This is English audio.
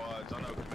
squads. I know